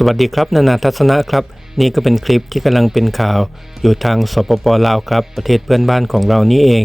สวัสดีครับ นานาทัศนะครับ นี่ก็เป็นคลิปที่กำลังเป็นข่าวอยู่ทางสปปลาวครับ ประเทศเพื่อนบ้านของเรานี่เอง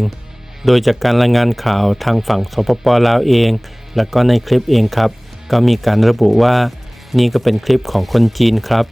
โดยจากการรายงานข่าวทางฝั่งสปปลาวเอง แล้วก็ในคลิปเองครับ ก็มีการระบุว่า นี่ก็เป็นคลิปของคนจีนครับ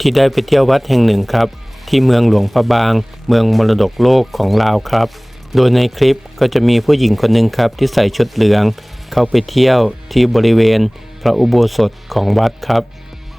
ที่ได้ไปเที่ยววัดแห่งหนึ่งครับ ที่เมืองหลวงพระบาง เมืองมรดกโลกของลาวครับ โดยในคลิปก็จะมีผู้หญิงคนหนึ่งครับที่ใส่ชุดเหลือง เข้าไปเที่ยวที่บริเวณพระอุโบสถของวัดครับ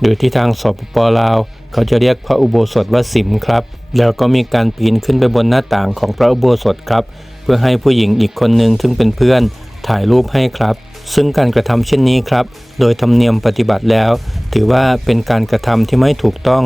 หรือที่ทางสปปลาว เขาจะเรียกพระอุโบสถว่าสิมครับ แล้วก็มีการปีนขึ้นไปบนหน้าต่างของพระอุโบสถครับ เพื่อให้ผู้หญิงอีกคนหนึ่งซึ่งเป็นเพื่อนถ่ายรูปให้ครับ ซึ่งการกระทำเช่นนี้ครับ โดยธรรมเนียมปฏิบัติแล้ว ถือว่าเป็นการกระทำที่ไม่ถูกต้อง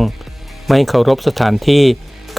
ไม่เคารพสถานที่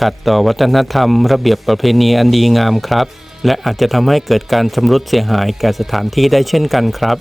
ขัดต่อวัฒนธรรม ระเบียบประเพณีอันดีงามครับ และอาจจะทำให้เกิดการชำรุดเสียหายแก่สถานที่ได้เช่นกันครับ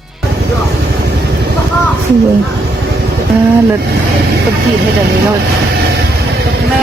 อ่ารถคนจีให้ดังนี้รถ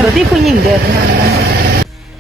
รถที่ผู้หญิงเดิน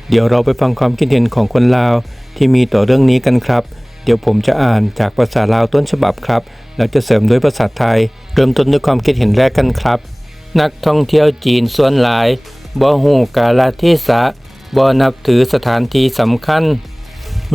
เดี๋ยวเราไปฟังความคิดเห็นของคนลาวที่มีต่อเรื่องนี้กันครับ เดี๋ยวผมจะอ่านจากภาษาลาวต้นฉบับครับ แล้วจะเสริมด้วยภาษาไทย เริ่มต้นด้วยความคิดเห็นแรกกันครับ นักท่องเที่ยวจีนส่วนหลายบ่ฮู้กาลเทศะบ่นับถือสถานที่สำคัญ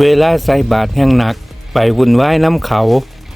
เวลาใส่บาตรแห่งหนัก ไปวุ่นวายน้ำเขา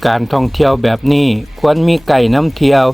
การท่องเที่ยวแบบนี้ควรมีไก่น้ำเที่ยว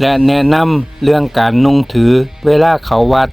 และแนะนำเรื่องการนุ่งถือเวลาเขาวัด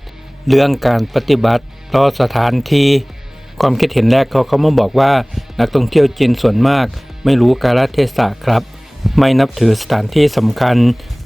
เรื่องการปฏิบัติต่อสถานที่ ความคิดเห็นแรกเขาเขามาบอกว่า นักท่องเที่ยวจีนส่วนมาก ไม่รู้กาลเทศะครับ ไม่นับถือสถานที่สำคัญ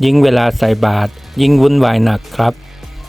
ยิ่งเวลาใส่บาตรยิ่งวุ่นวายหนักครับ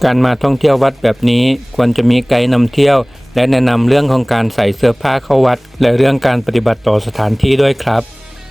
การมาท่องเที่ยววัดแบบนี้ควรจะมีไกด์นำเที่ยว และแนะนำเรื่องของการใส่เสื้อผ้าเข้าวัด และเรื่องการปฏิบัติต่อสถานที่ด้วยครับ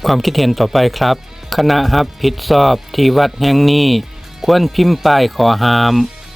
ความคิดเห็นต่อไปครับ คณะฮับผิดชอบที่วัดแห่งนี้ ควรพิมพ์ป้ายขอหาม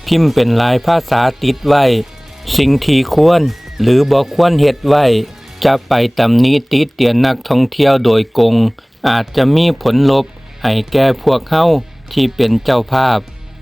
พิมพ์เป็นลายภาษาติดไว้ สิ่งที่ควร หรือบ่ควรเฮ็ดไว้ จะไปตำนี้ติดเตียนนักท่องเที่ยวโดยกง อาจจะมีผลลบ ให้แก่พวกเฮาที่เป็นเจ้าภาพ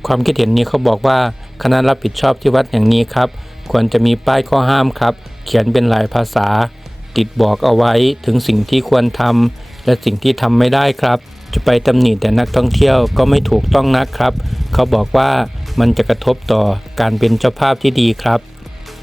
ความคิดเห็นนี้เขาบอกว่า คณะรับผิดชอบที่วัดแห่งนี้ครับ ควรจะมีป้ายข้อห้ามครับ เขียนเป็นหลายภาษา ติดบอกเอาไว้ถึงสิ่งที่ควรทำและสิ่งที่ทำไม่ได้ครับ จะไปตำหนิแต่นักท่องเที่ยวก็ไม่ถูกต้องนักครับ เขาบอกว่ามันจะกระทบต่อการเป็นเจ้าภาพที่ดีครับ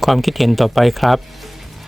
ความคิดเห็นต่อไปครับ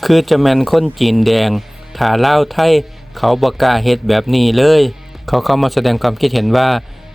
คือจะแมนค้นจีนแดงถาเล่าไทยเขาบอกกาเฮ็ดแบบนี้เลย เขาเข้ามาแสดงความคิดเห็นว่า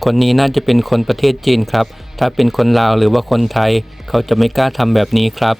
คนนี้น่าจะเป็นคนประเทศจีนครับ ถ้าเป็นคนลาวหรือว่าคนไทย เขาจะไม่กล้าทำแบบนี้ครับ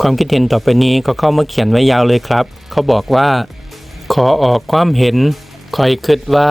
ความคิดเห็นต่อไปนี้เขาเข้ามาเขียนไว้ยาวเลยครับ เขาบอกว่า ขอออกความเห็นคอยคิดว่า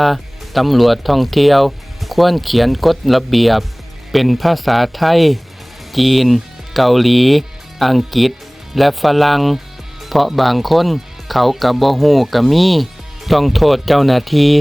ตำรวจท่องเที่ยว ควรเขียนกฎระเบียบ เป็นภาษาไทย จีน เกาหลี อังกฤษ และฝรั่ง เพราะบางคนเขากับบ่ฮู้ก็มี ต้องโทษเจ้าหน้าที่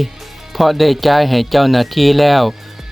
เพราะได้จ่ายให้เจ้าหน้าที่แล้ว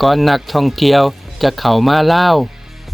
ก่อนนักท่องเที่ยวจะเข้ามาเล่า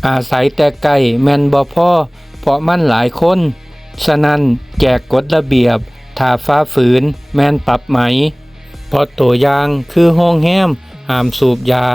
อาศัยแต่ไก่แมนบ่พอเพราะมั่นหลายคน ฉะนั้นแจกกฎระเบียบถ้าฟ้าฝืนแมนปรับไหม เพราะตัวอย่างคือห้องแฮมห้ามสูบยา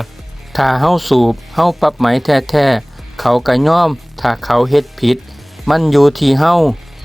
ถ้าเฮาสูบเฮาปรับไหมแท้ๆเขาก็ย่อม ถ้าเขาเฮ็ดผิด มันอยู่ที่เฮา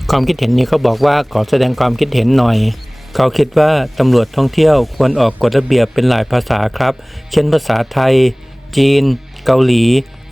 ความคิดเห็นนี้เขาบอกว่าขอแสดงความคิดเห็นหน่อย เขาคิดว่าตำรวจท่องเที่ยวควรออกกฎระเบียบเป็นหลายภาษาครับ เช่นภาษาไทย จีน เกาหลี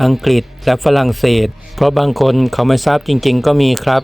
อังกฤษ และฝรั่งเศส เพราะบางคนเขาไม่ทราบจริง ๆ ก็มีครับ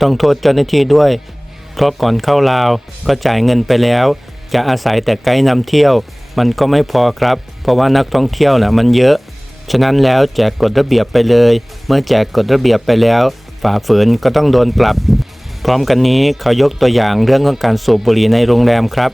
ต้องโทษเจ้าหน้าที่ด้วย เพราะก่อนเข้าลาวก็จ่ายเงินไปแล้ว จะอาศัยแต่ไกด์นำเที่ยว มันก็ไม่พอครับ เพราะว่านักท่องเที่ยวน่ะมันเยอะ ฉะนั้นแล้วแจกกฎระเบียบไปเลย เมื่อแจกกฎระเบียบไปแล้ว ฝ่าฝืนก็ต้องโดนปรับ พร้อมกันนี้เขายกตัวอย่างเรื่องของการสูบบุหรี่ในโรงแรมครับ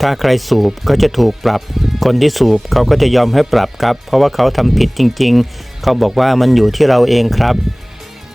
ถ้าใครสูบก็จะถูกปรับ คนที่สูบเขาก็จะยอมให้ปรับครับ เพราะว่าเขาทำผิดจริง ๆ เขาบอกว่ามันอยู่ที่เราเองครับ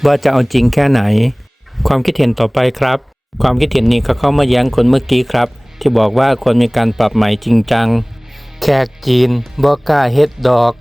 ว่าจะเอาจริงแค่ไหน ความคิดเห็นต่อไปครับ ความคิดเห็นนี้เขาเข้ามาแย้งคนเมื่อกี้ครับ ที่บอกว่าควรมีการปรับใหม่จริงจัง แขกจีนบ่กล้าเฮ็ดดอก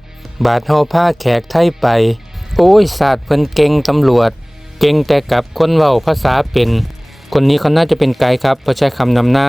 บาดเฮาผ้าแขกไทยไป โอ้ยศาสตร์เพิ่นเก่งตำรวจ เก่งแต่กับคนเว้าภาษาเป็น คนนี้เขาน่าจะเป็นไกด์ครับเพราะใช้คำนำหน้า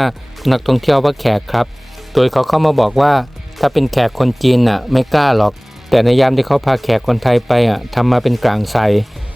นักท่องเที่ยวว่าแขกครับ โดยเขาเข้ามาบอกว่า ถ้าเป็นแขกคนจีนน่ะ ไม่กล้าหรอก แต่ในยามที่เขาพาแขกคนไทยไปอะทำมาเป็นกลางใส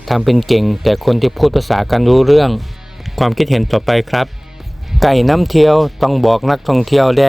ทำเป็นเก่ง แต่คนที่พูดภาษากันรู้เรื่อง ความคิดเห็นต่อไปครับ ไก่น้ำเที่ยวต้องบอกนักท่องเที่ยวแด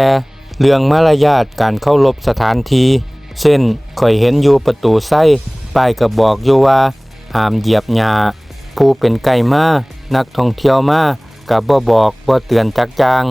เรื่องมารยาทการเข้ารบสถานที่เช่นข่อยเห็นอยู่ประตูไส้ป้ายก็บอกอยู่ว่าห้ามเหยียบหญ้าผู้เป็นไก่มานักท่องเที่ยวมากับบ่บอกบ่เตือนจักจาง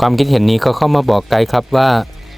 ความคิดเห็นนี้เขาเข้ามาบอกไกด์ครับว่า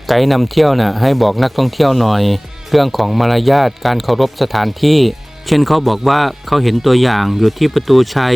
ไกด์นำเที่ยวน่ะให้บอกนักท่องเที่ยวหน่อย เรื่องของมารยาทการเคารพสถานที่ เช่นเขาบอกว่าเขาเห็นตัวอย่างอยู่ที่ประตูชัย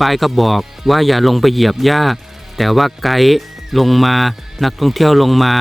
ป้ายก็บอกว่าอย่าลงไปเหยียบหญ้า แต่ว่าไกด์ลงมานักท่องเที่ยวลงมา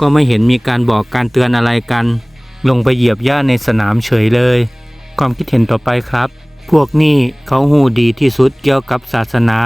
ก็ไม่เห็นมีการบอกการเตือนอะไรกัน ลงไปเหยียบหญ้าในสนามเฉยเลย ความคิดเห็นต่อไปครับ พวกนี้เขาหูดีที่สุดเกี่ยวกับศาสนา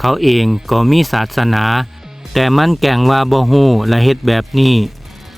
เขาเองก็มีศาสนา แต่มันแก่งว่าบ่ฮู้และเฮ็ดแบบนี้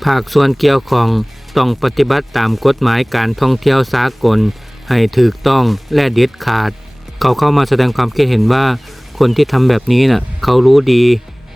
ภาคส่วนเกี่ยวของต้องปฏิบัติตามกฎหมายการท่องเที่ยวสากล ให้ถูกต้องและเด็ดขาด เขาเข้ามาแสดงความคิดเห็นว่า คนที่ทำแบบนี้น่ะเขารู้ดี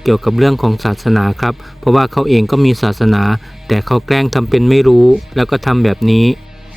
เกี่ยวกับเรื่องของศาสนาครับ เพราะว่าเขาเองก็มีศาสนา แต่เขาแกล้งทำเป็นไม่รู้ แล้วก็ทำแบบนี้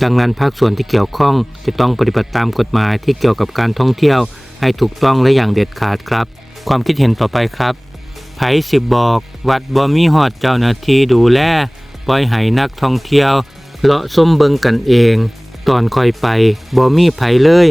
ดังนั้นภาคส่วนที่เกี่ยวข้องจะต้องปฏิบัติตามกฎหมายที่เกี่ยวกับการท่องเที่ยว ให้ถูกต้องและอย่างเด็ดขาดครับ ความคิดเห็นต่อไปครับไผสิบบอก วัดบ่มีฮอดเจ้าหน้าที่ดูแลปล่อยให้นักท่องเที่ยวเลาะส้มเบิงกันเอง ตอนคอยไปบ่มีไผเลย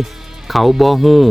เขาบ่ฮู้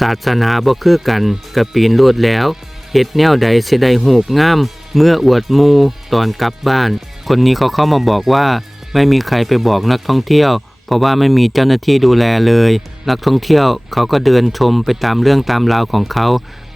ศาสนาบ่คือกันกระปีนโลดแล้วเฮ็ดแนวใดสิได้หูบงาม เมื่ออวดมูตอนกลับบ้าน คนนี้เขาเข้ามาบอกว่าไม่มีใครไปบอกนักท่องเที่ยว เพราะว่าไม่มีเจ้าหน้าที่ดูแลเลย นักท่องเที่ยวเขาก็เดินชมไปตามเรื่องตามราวของเขา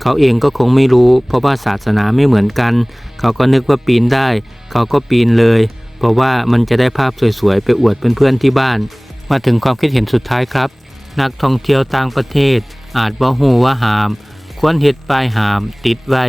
เขาเองก็คงไม่รู้ เพราะว่าศาสนาไม่เหมือนกัน เขาก็นึกว่าปีนได้ เขาก็ปีนเลย เพราะว่ามันจะได้ภาพสวยๆไปอวดเพื่อนๆที่บ้าน มาถึงความคิดเห็นสุดท้ายครับ นักท่องเที่ยวต่างประเทศ อาจบ่ฮู้ว่าหาม ควรเฮ็ดป้ายหาม ติดไว้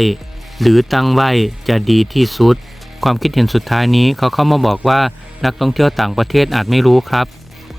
หรือตั้งไว้จะดีที่สุด ความคิดเห็นสุดท้ายนี้เขาเข้ามาบอกว่านักท่องเที่ยวต่างประเทศอาจไม่รู้ครับ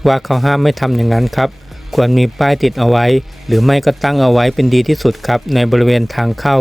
ว่าเขาห้ามไม่ทำอย่างนั้นครับ ควรมีป้ายติดเอาไว้ หรือไม่ก็ตั้งเอาไว้เป็นดีที่สุดครับ ในบริเวณทางเข้า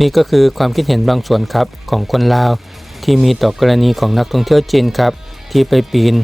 นี่ก็คือความคิดเห็นบางส่วนครับของคนลาว ที่มีต่อกรณีของนักท่องเที่ยวจีนครับ ที่ไปปีน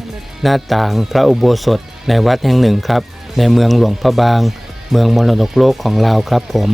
หน้าต่างพระอุโบสถในวัดแห่งหนึ่งครับ ในเมืองหลวงพระบาง เมืองมรดกโลกของเราครับผม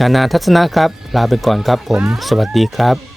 นานาทัศนะครับ ลาไปก่อนครับผม สวัสดีครับ